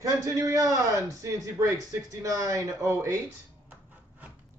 Continuing on, CNC break 6908.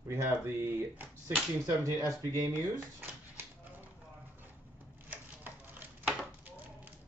We have the 1617 SP game used.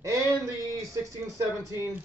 And the 1617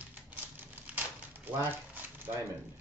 Black Diamond.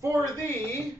For the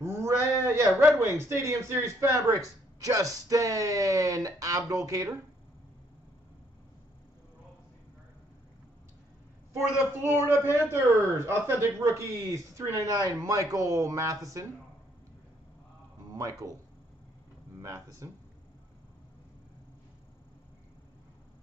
Red, yeah, Red Wing Stadium Series Fabrics, Justin Abdelkader. For the Florida Panthers, Authentic Rookies, 399, Michael Matheson. Michael Matheson.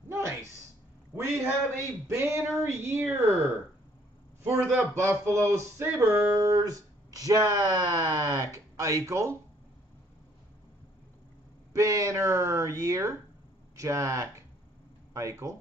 Nice. We have a banner year for the Buffalo Sabres, Jack Eichel. Banner year, Jack Eichel.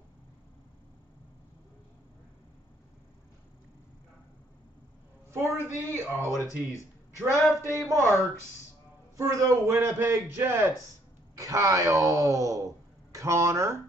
For the, oh, what a tease, draft day marks for the Winnipeg Jets, Kyle Connor.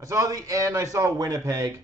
I saw the N, I saw Winnipeg.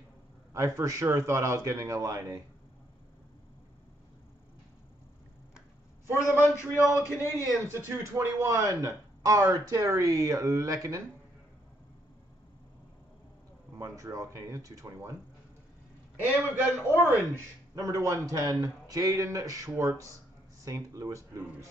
I for sure thought I was getting a Laine. For the Montreal Canadiens to 221, Artturi Lehkonen. Montreal Canadiens, 221. And we've got an orange, number to 110, Jaden Schwartz, St. Louis Blues.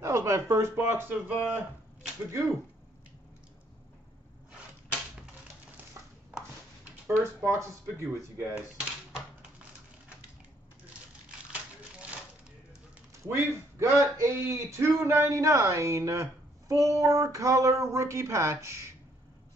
That was my first box of uh, Spagoo. First box of Spagoo with you guys. We've got a 299 four color rookie patch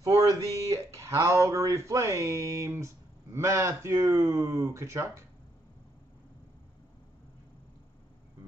for the Calgary Flames, Matthew Tkachuk.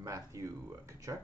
Matthew Tkachuk.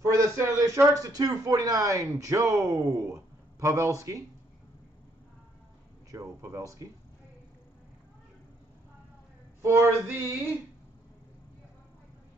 For the San Jose Sharks, the 249, Joe Pavelski. Joe Pavelski. For the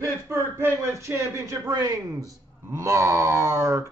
Pittsburgh Penguins championship rings, Marc-Andre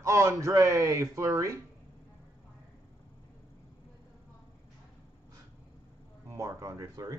Fleury. Marc-Andre Fleury.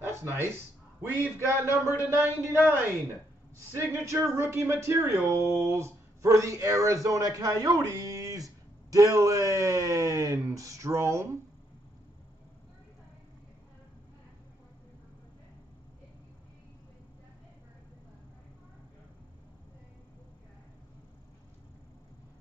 That's nice. We've got number to 99. Signature rookie materials for the Arizona Coyotes, Dylan Strome.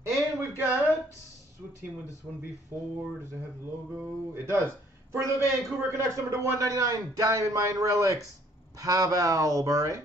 And we've got, what team would this one be for? Does it have the logo? It does. For the Vancouver Canucks, number to 199, Diamond Mine Relics, Pavel Bure.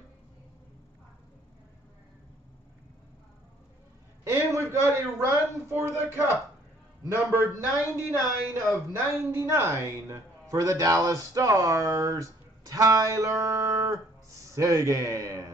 And we've got a run for the cup, number 99 of 99 for the Dallas Stars, Tyler Seguin.